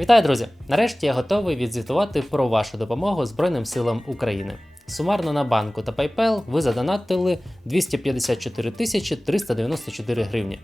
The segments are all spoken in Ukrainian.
Вітаю, друзі! Нарешті я готовий відзвітувати про вашу допомогу Збройним силам України. Сумарно на банку та PayPal ви задонатили 254 тисячі 394 гривні.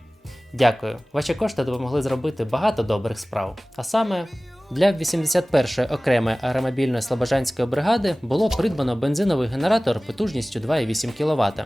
Дякую. Ваші кошти допомогли зробити багато добрих справ. А саме для 81-ї окремої аеромобільної слобожанської бригади було придбано бензиновий генератор потужністю 2,8 кВт.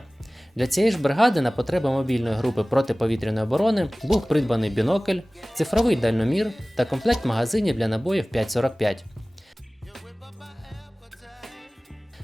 Для цієї ж бригади на потреби мобільної групи протиповітряної оборони був придбаний бінокль, цифровий дальномір та комплект магазинів для набоїв 5,45.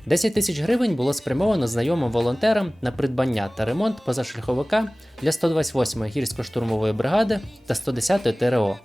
10 тисяч гривень було спрямовано знайомим волонтерам на придбання та ремонт позашляховика для 128-ї гірсько-штурмової бригади та 110-ї ТРО.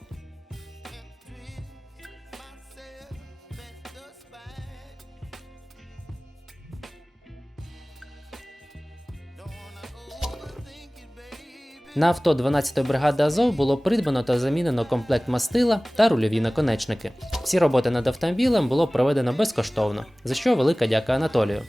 На авто 12-ї бригади Азов було придбано та замінено комплект мастила та рульові наконечники. Всі роботи над автомобілем було проведено безкоштовно, за що велика дяка Анатолію.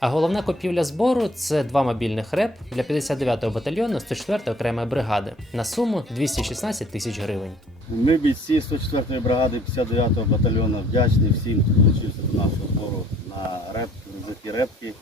А головна купівля збору це два мобільних реп для 59-го батальйону 104-ї окремої бригади на суму 216 тисяч гривень. Ми бійці 104-ї бригади 59-го батальйону вдячні всім, хто долучився до нашого збору на рюкзаки репки.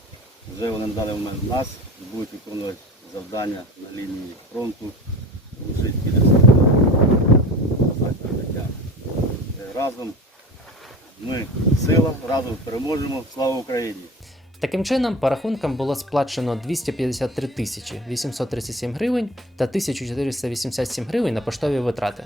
Вже вони надали момент нас будуть виконувати завдання на лінії фронту, глушити підерські життя. Разом ми сила, разом переможемо. Слава Україні! Таким чином, по рахункам було сплачено 253 тисячі 837 гривень та 1487 гривень на поштові витрати.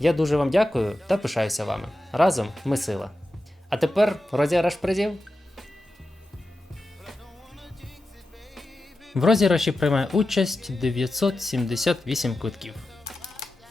Я дуже вам дякую та пишаюся вами. Разом ми сила. А тепер розіграш призів. В розіграші приймає участь 978 квитків.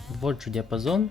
Вводжу діапазон.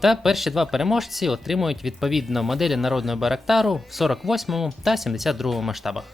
Та перші два переможці отримують відповідно моделі народного Байрактару в 48 та 72 масштабах.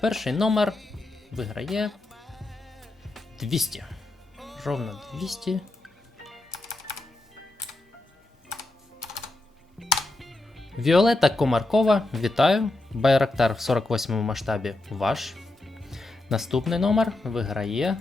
Перший номер виграє 200. Ровно 200. Віолета Комаркова, вітаю. Байрактар в 48 масштабі ваш. Наступний номер виграє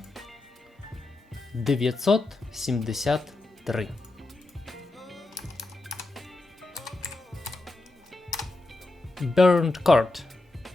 973. Burned Court.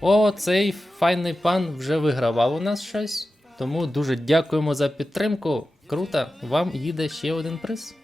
О, цей файний пан вже вигравав у нас щось. Тому дуже дякуємо за підтримку. Круто, вам їде ще один приз.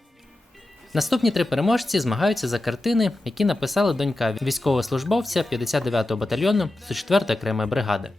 Наступні три переможці змагаються за картини, які написала донька військовослужбовця 59-го батальйону 104-ї окремої бригади.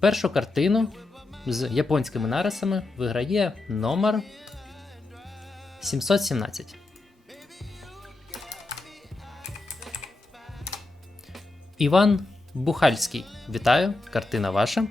Першу картину з японськими нарисами виграє номер 717. Іван Бухальський. Вітаю, картина ваша.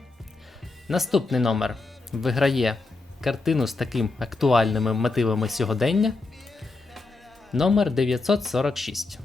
Наступний номер виграє картину з таким актуальними мотивами сьогодення. Номер 946.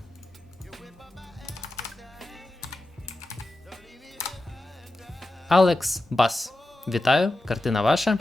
Алекс Бас. Вітаю, картина ваша.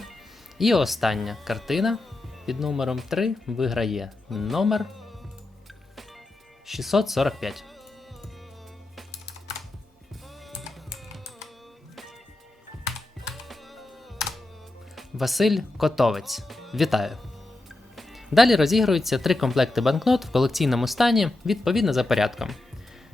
І остання картина під номером 3 виграє номер 645. Василь Котовець. Вітаю! Далі розігруються три комплекти банкнот в колекційному стані відповідно за порядком.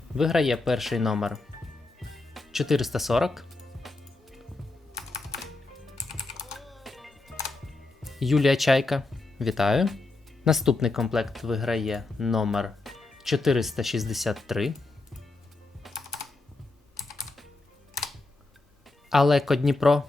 Виграє перший номер 440. Юлія Чайка. Вітаю. Наступний комплект виграє номер 463. Алеко Дніпро.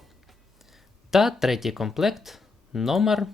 Та третій комплект номер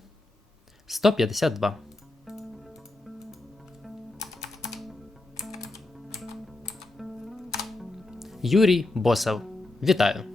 152. Юрій Босов. Вітаю!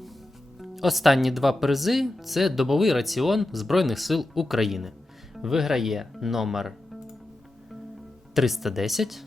Останні два призи це добовий раціон Збройних сил України. Виграє номер 310.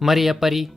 Марія Парі.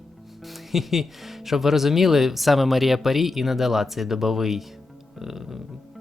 Щоб ви розуміли, саме Марія Парі і надала цей добовий е,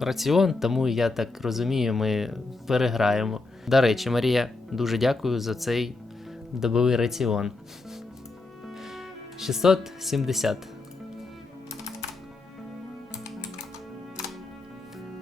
раціон, тому я так розумію, ми переграємо. До речі, Марія, дуже дякую за цей добовий раціон. 670.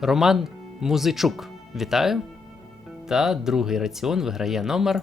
Роман Музичук. Вітаю. Та другий раціон виграє номер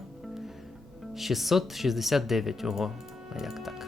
669. Ого, а як так?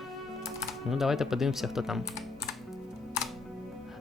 Ну, давайте подивимося, хто там.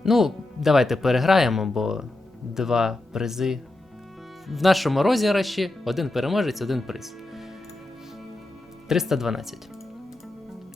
Ну, давайте переграємо, бо два призи. В нашому розіграші один переможець, один приз. 312.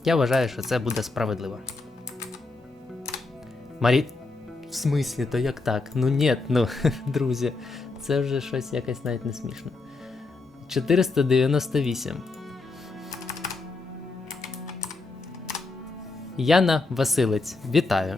Я вважаю, що це буде справедливо. Марі. В смислі, то як так? Ну ні, ну, друзі, це вже щось якось навіть не смішно. 498. Яна Василець, вітаю.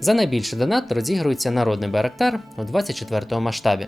За найбільший донат розігрується народний байрактар у 24 масштабі.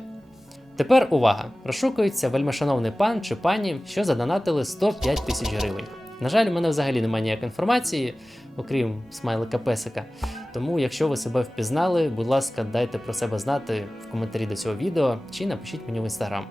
Тепер увага! Розшукується вельмишановний пан чи пані, що задонатили 105 тисяч гривень. На жаль, у мене взагалі немає ніякої інформації, окрім смайлика песика. Тому, якщо ви себе впізнали, будь ласка, дайте про себе знати в коментарі до цього відео чи напишіть мені в інстаграм.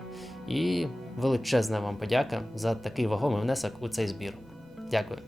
І величезна вам подяка за такий вагомий внесок у цей збір. Дякую.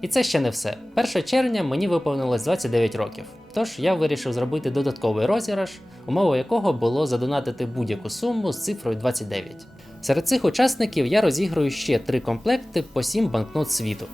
І це ще не все. 1 червня мені виповнилось 29 років. Тож я вирішив зробити додатковий розіграш, умовою якого було задонатити будь-яку суму з цифрою 29. Серед цих учасників я розіграю ще три комплекти по 7 банкнот світу.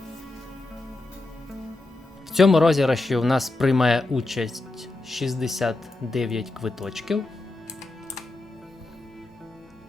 В цьому розіграші у нас приймає участь 69 квиточків.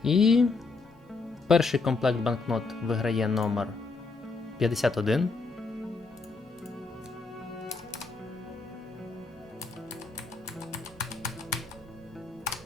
І перший комплект банкнот виграє номер 51.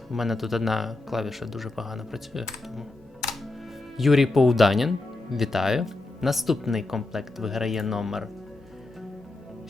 У мене тут одна клавіша дуже погано працює. Тому... Юрій Поуданін. Вітаю. Наступний комплект виграє номер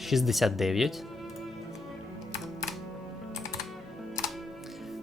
69.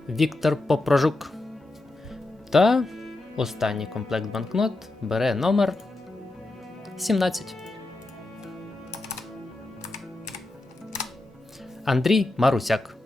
Віктор Попрожук. Та останній комплект банкнот бере номер 17. Андрій Марусяк.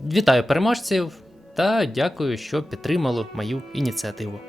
Вітаю переможців та дякую, що підтримали мою ініціативу.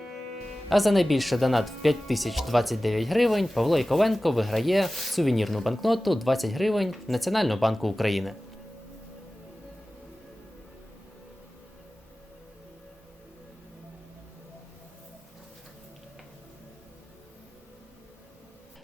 А за найбільший донат в 5029 гривень Павло Іковенко виграє сувенірну банкноту 20 гривень Національного банку України.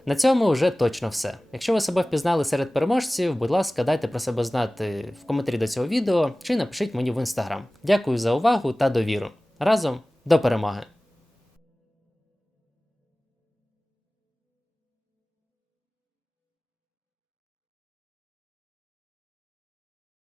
На цьому вже точно все. Якщо ви себе впізнали серед переможців, будь ласка, дайте про себе знати в коментарі до цього відео чи напишіть мені в інстаграм. Дякую за увагу та довіру. Разом до перемоги!